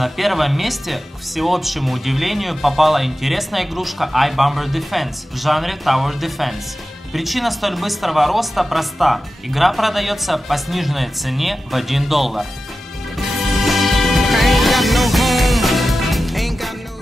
На первом месте, к всеобщему удивлению, попала интересная игрушка iBomber Defense в жанре Tower Defense. Причина столь быстрого роста проста. Игра продается по сниженной цене в 1 доллар.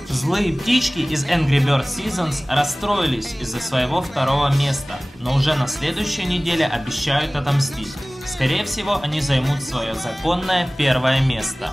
Злые птички из Angry Bird Seasons расстроились из-за своего второго места, но уже на следующей неделе обещают отомстить. Скорее всего, они займут свое законное первое место.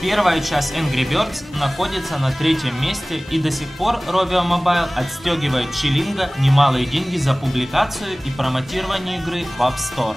Первая часть Angry Birds находится на третьем месте и до сих пор Rovio Mobile отстегивает Чилинга немалые деньги за публикацию и промотирование игры в App Store.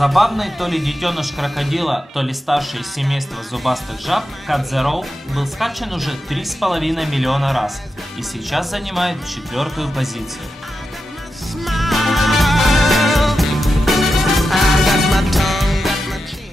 Забавный то ли детеныш крокодила, то ли старший семейства зубастых жаб, Zero, был скачан уже 3,5 миллиона раз и сейчас занимает четвертую позицию.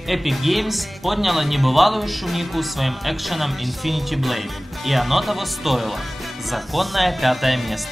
Epic Games подняла небывалую шумиху своим экшеном Infinity Blade, и оно того стоило. Законное пятое место.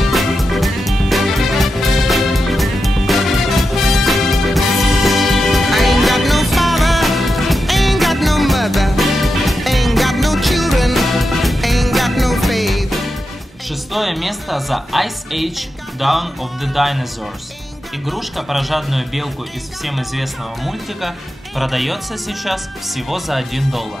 Шестое место за Ice Age Dawn of the Dinosaurs. Игрушка про жадную белку из всем известного мультика продается сейчас всего за 1 доллар.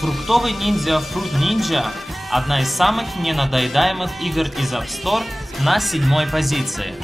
Фруктовый ниндзя Fruit Ninja – одна из самых ненадоедаемых игр из App Store на седьмой позиции.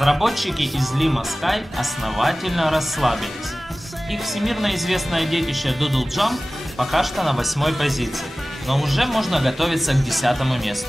Разработчики из Lima Sky основательно расслабились. Их всемирно известное детище Doodle Jump пока что на восьмой позиции, но уже можно готовиться к десятому месту.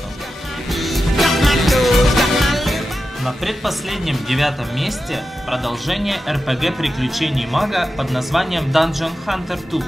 На предпоследнем девятом месте продолжение RPG приключений мага под названием Dungeon Hunter 2.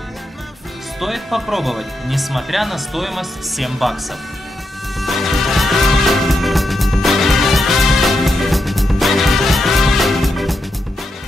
Стоит попробовать, несмотря на стоимость 7 баксов.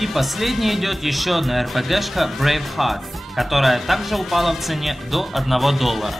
И последней идет еще одна RPG-шка Braveheart, которая также упала в цене до 1 доллара.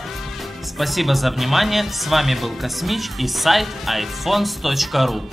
Спасибо за внимание, с вами был Космич и сайт iphones.ru.